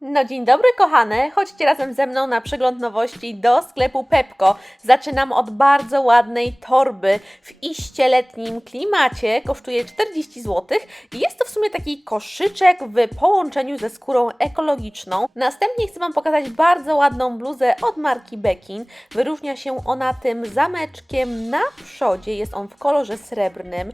No dzień dobry kochane, chodźcie razem ze mną na przegląd nowości do sklepu Pepko. Zaczynam od bardzo ładnej torby w iście letnim klimacie, kosztuje 40 zł i jest to w sumie taki koszyczek w połączeniu ze skórą ekologiczną. Następnie chcę Wam pokazać bardzo ładną bluzę od marki Beckin. Wyróżnia się ona tym zameczkiem na przodzie, jest on w kolorze srebrnym.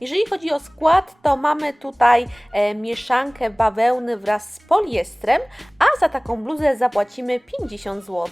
Jeżeli chodzi o skład, to mamy tutaj e, mieszankę bawełny wraz z poliestrem, a za taką bluzę zapłacimy 50 zł.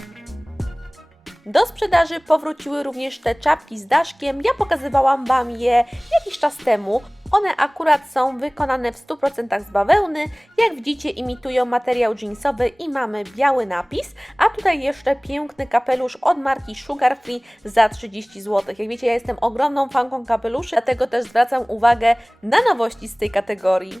Do sprzedaży powróciły również te czapki z daszkiem. Ja pokazywałam Wam je jakiś czas temu. One akurat są wykonane w 100% z bawełny. Jak widzicie, imitują materiał jeansowy i mamy biały napis. A tutaj jeszcze piękny kapelusz od marki Sugar Free za 30 zł. Jak wiecie, ja jestem ogromną fanką kapeluszy, dlatego też zwracam uwagę na nowości z tej kategorii.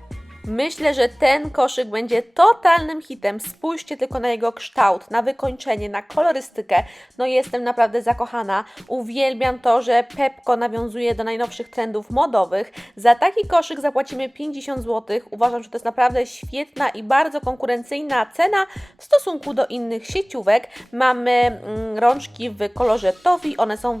Myślę, że ten koszyk będzie totalnym hitem. Spójrzcie tylko na jego kształt, na wykończenie, na kolorystykę. No jestem naprawdę zakochana. Uwielbiam to, że Pepko nawiązuje do najnowszych trendów modowych. Za taki koszyk zapłacimy 50 zł. Uważam, że to jest naprawdę świetna i bardzo konkurencyjna cena w stosunku do innych sieciówek. Mamy mm, rączki w kolorze tofi, one są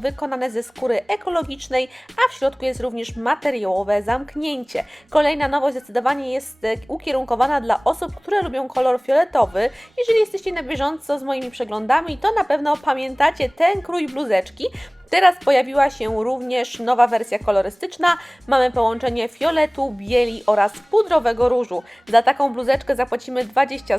wykonane ze skóry ekologicznej, a w środku jest również materiałowe zamknięcie. Kolejna nowość zdecydowanie jest e, ukierunkowana dla osób, które lubią kolor fioletowy. Jeżeli jesteście na bieżąco z moimi przeglądami, to na pewno pamiętacie ten krój bluzeczki. Teraz pojawiła się również nowa wersja kolorystyczna. Mamy połączenie fioletu, bieli oraz pudrowego różu. Za taką bluzeczkę zapłacimy 20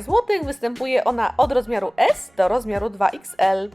zł. Występuje ona od rozmiaru S do rozmiaru 2XL.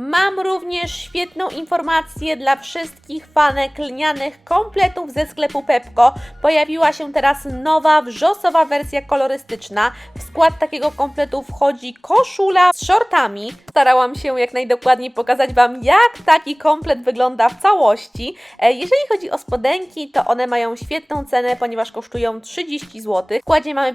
Mam również świetną informację dla wszystkich fanek lnianych kompletów ze sklepu Pepko. Pojawiła się teraz nowa wrzosowa wersja kolorystyczna. W skład takiego kompletu wchodzi koszula z shortami. Starałam się jak najdokładniej pokazać Wam, jak taki komplet wygląda w całości. E, Jeżeli chodzi o spodenki, to one mają świetną cenę, ponieważ kosztują 30 zł. W składzie mamy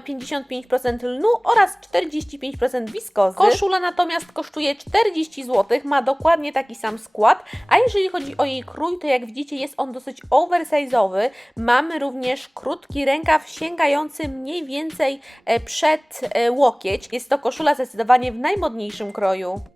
55% lnu oraz 45% wiskozy. Koszula natomiast kosztuje 40 zł, ma dokładnie taki sam skład, a jeżeli chodzi o jej krój, to jak widzicie jest on dosyć oversize'owy. Mamy również krótki rękaw sięgający mniej więcej e, przed e, łokieć. Jest to koszula zdecydowanie w najmodniejszym kroju.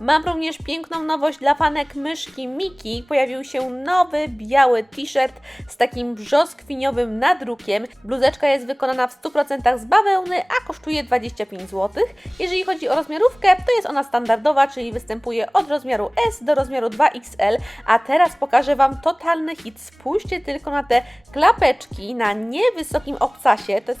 Mam również piękną nowość dla fanek myszki Miki. Pojawił się nowy biały t-shirt z takim brzoskwiniowym nadrukiem. Bluzeczka jest wykonana w 100% z bawełny, a kosztuje 25 zł. Jeżeli chodzi o rozmiarówkę, to jest ona standardowa, czyli występuje od rozmiaru S do rozmiaru 2XL. A teraz pokażę Wam totalny hit. Spójrzcie tylko na te klapeczki na niewysokim obcasie. To jest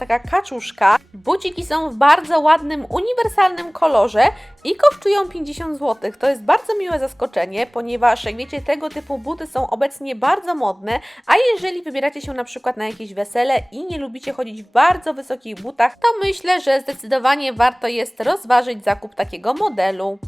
taka kaczuszka. Buciki są w bardzo ładnym, uniwersalnym kolorze i kosztują 50 zł. To jest bardzo miłe zaskoczenie, ponieważ jak wiecie, tego typu buty są obecnie bardzo modne, a jeżeli wybieracie się na przykład na jakieś wesele i nie lubicie chodzić w bardzo wysokich butach, to myślę, że zdecydowanie warto jest rozważyć zakup takiego modelu.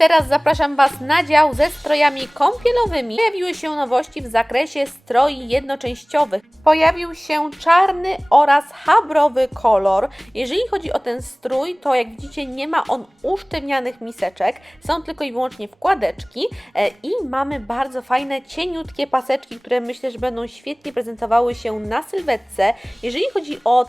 Teraz zapraszam Was na dział ze strojami kąpielowymi. Pojawiły się nowości w zakresie stroi jednoczęściowych. Pojawił się czarny oraz habrowy kolor. Jeżeli chodzi o ten strój, to jak widzicie nie ma on usztywnianych miseczek, są tylko i wyłącznie wkładeczki e, i mamy bardzo fajne cieniutkie paseczki, które myślę, że będą świetnie prezentowały się na sylwetce. Jeżeli chodzi o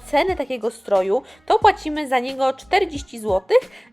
cenę takiego stroju, to płacimy za niego 40 zł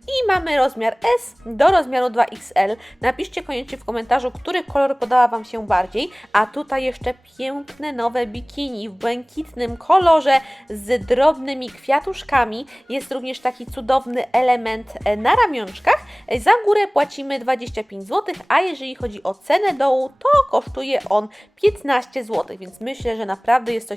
i mamy rozmiar S do rozmiaru 2XL. Napiszcie koniecznie w komentarzu, który kolor podoba Wam się bardziej. A tutaj jeszcze piękne nowe bikini w błękitnym kolorze z drobnymi kwiatuszkami. Jest również taki cudowny element e, na ramionczkach. Za górę płacimy 25 zł, a jeżeli chodzi o cenę dołu, to kosztuje on 15 zł, więc myślę, że naprawdę jest to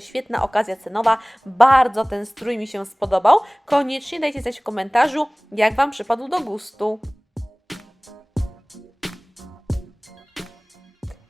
świetna okazja cenowa. Bardzo ten strój mi się spodobał. Koniecznie dajcie znać w komentarzu, jak Wam przypadł do gustu.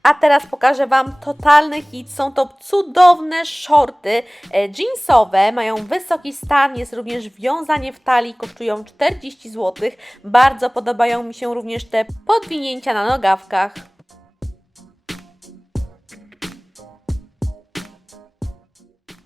A teraz pokażę Wam totalny hit. Są to cudowne shorty e, jeansowe, mają wysoki stan, jest również wiązanie w talii, kosztują 40 zł. Bardzo podobają mi się również te podwinięcia na nogawkach.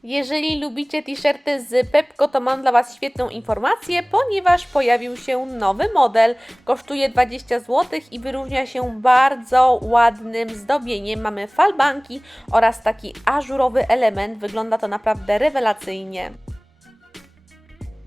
Jeżeli lubicie t-shirty z Pepko, to mam dla Was świetną informację, ponieważ pojawił się nowy model. Kosztuje 20 zł i wyróżnia się bardzo ładnym zdobieniem. Mamy falbanki oraz taki ażurowy element. Wygląda to naprawdę rewelacyjnie.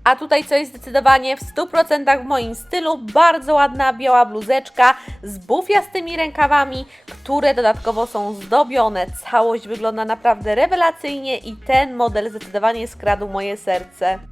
A tutaj coś zdecydowanie w 100% w moim stylu. Bardzo ładna biała bluzeczka z bufiastymi rękawami, które dodatkowo są zdobione. Całość wygląda naprawdę rewelacyjnie i ten model zdecydowanie skradł moje serce.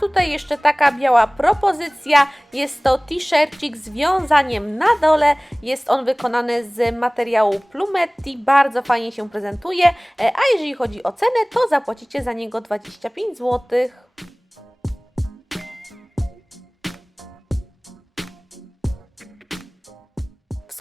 Tutaj jeszcze taka biała propozycja. Jest to t-shircik z wiązaniem na dole. Jest on wykonany z materiału Plumetti. Bardzo fajnie się prezentuje. E, A jeżeli chodzi o cenę, to zapłacicie za niego 25 złotych.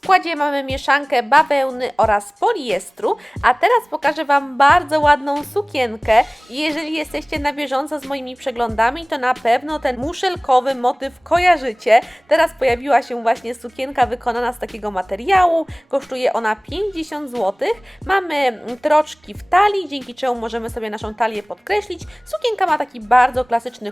Składzie mamy mieszankę bawełny oraz poliestru, a teraz pokażę Wam bardzo ładną sukienkę. Jeżeli jesteście na bieżąco z moimi przeglądami, to na pewno ten muszelkowy motyw kojarzycie. Teraz pojawiła się właśnie sukienka wykonana z takiego materiału. Kosztuje ona 50 zł. Mamy troczki w talii, dzięki czemu możemy sobie naszą talię podkreślić. Sukienka ma taki bardzo klasyczny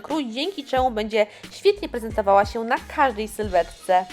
krój, dzięki czemu będzie świetnie prezentowała się na każdej sylwetce.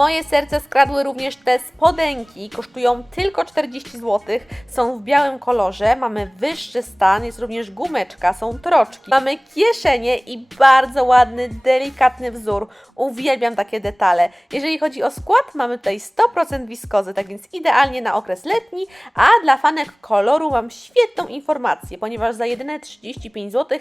Moje serce skradły również te spodenki, kosztują tylko 40 zł, są w białym kolorze, mamy wyższy stan, jest również gumeczka, są troczki, mamy kieszenie i bardzo ładny, delikatny wzór. Uwielbiam takie detale. Jeżeli chodzi o skład, mamy tutaj 100% wiskozy, tak więc idealnie na okres letni, a dla fanek koloru mam świetną informację, ponieważ za jedyne 35 zł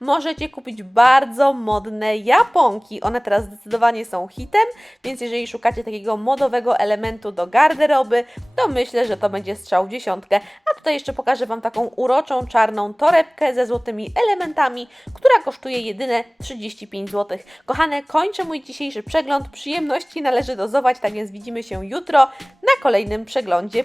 możecie kupić bardzo modne japonki. One teraz zdecydowanie są hitem, więc jeżeli szukacie takiego modowego elementu do garderoby, to myślę, że to będzie strzał w dziesiątkę. A tutaj jeszcze pokażę Wam taką uroczą czarną torebkę ze złotymi elementami, która kosztuje jedyne 35 zł. Kochane, kończę mój dzisiejszy przegląd. Przyjemności należy dozować, tak więc widzimy się jutro na kolejnym przeglądzie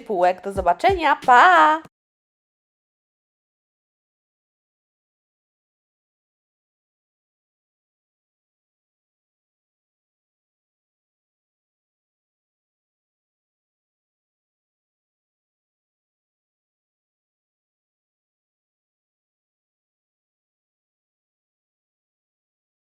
półek. Do zobaczenia, pa!